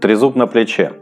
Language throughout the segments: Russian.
Трезуб на плече.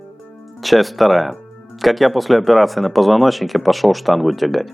Часть вторая. Как я после операции на позвоночнике пошел штангу тягать.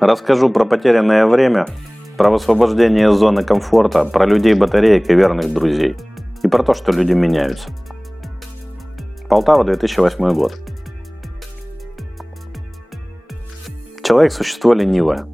Расскажу про потерянное время, про высвобождение из зоны комфорта, про людей батареек и верных друзей. И про то, что люди меняются. Полтава, 2008 год. Человек – существо ленивое.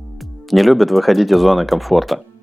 Не любит выходить из зоны комфорта –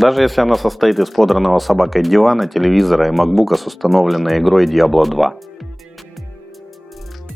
даже если она состоит из подранного собакой дивана, телевизора и макбука с установленной игрой Diablo 2.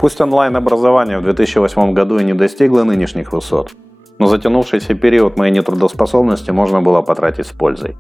Пусть онлайн-образование в 2008 году и не достигло нынешних высот, но затянувшийся период моей нетрудоспособности можно было потратить с пользой.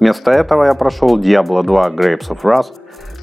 Вместо этого я прошел Diablo 2 Grapes of Wrath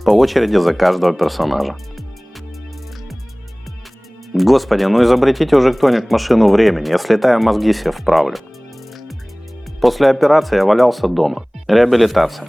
по очереди за каждого персонажа. Господи, ну изобретите уже кто-нибудь машину времени, я слетаю мозги себе вправлю. После операции я валялся дома. Реабилитация.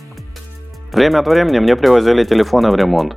Время от времени мне привозили телефоны в ремонт.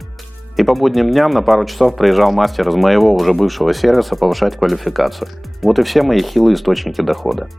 И по будним дням на пару часов приезжал мастер из моего уже бывшего сервиса повышать квалификацию. Вот и все мои хилые источники дохода.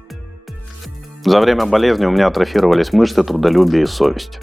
За время болезни у меня атрофировались мышцы, трудолюбие и совесть.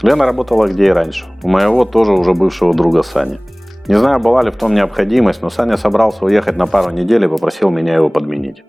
Лена работала где и раньше. У моего тоже уже бывшего друга Сани. Не знаю, была ли в том необходимость, но Саня собрался уехать на пару недель и попросил меня его подменить.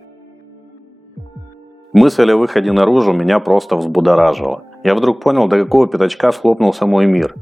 Мысль о выходе наружу меня просто взбудоражила. Я вдруг понял, до какого пятачка схлопнулся мой мир.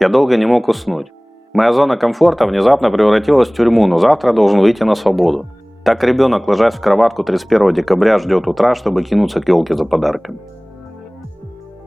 Я долго не мог уснуть. Моя зона комфорта внезапно превратилась в тюрьму, но завтра должен выйти на свободу. Так ребенок, ложась в кроватку 31 декабря, ждет утра, чтобы кинуться к елке за подарками.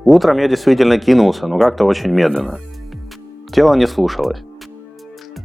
Утром я действительно кинулся, но как-то очень медленно. Тело не слушалось.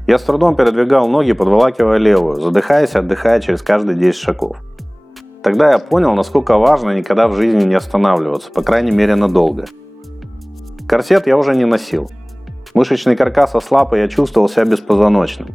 Я с трудом передвигал ноги, подволакивая левую, задыхаясь, отдыхая через каждые 10 шагов. Тогда я понял, насколько важно никогда в жизни не останавливаться, по крайней мере надолго. Корсет я уже не носил. Мышечный каркас ослаб, и я чувствовал себя беспозвоночным.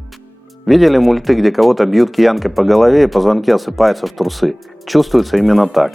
Видели мульты, где кого-то бьют киянкой по голове и позвонки осыпаются в трусы? Чувствуется именно так.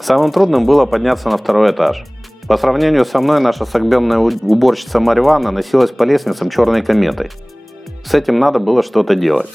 Самым трудным было подняться на второй этаж. По сравнению со мной наша согбенная уборщица Марьвана носилась по лестницам черной кометой. С этим надо было что-то делать.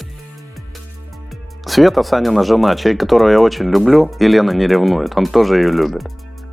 Света Санина жена, чей, которого я очень люблю, и Лена не ревнует, он тоже ее любит.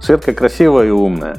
Светка красивая и умная.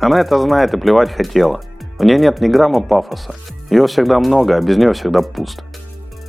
Она это знает и плевать хотела. У нее нет ни грамма пафоса. Ее всегда много, а без нее всегда пусто.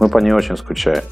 Мы по ней очень скучаем.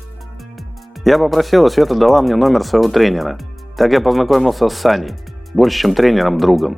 Я попросил, и Света дала мне номер своего тренера. Так я познакомился с Саней, больше, чем тренером-другом.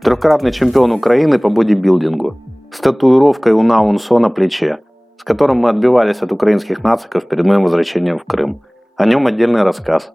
Трехкратный чемпион Украины по бодибилдингу. С татуировкой у Наунсо на плече с которым мы отбивались от украинских нациков перед моим возвращением в Крым. О нем отдельный рассказ.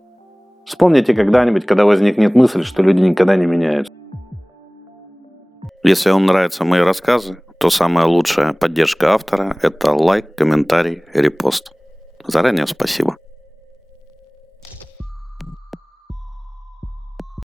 Вспомните когда-нибудь, когда возникнет мысль, что люди никогда не меняются. Если вам нравятся мои рассказы, то самая лучшая поддержка автора – это лайк, комментарий, репост. Заранее спасибо.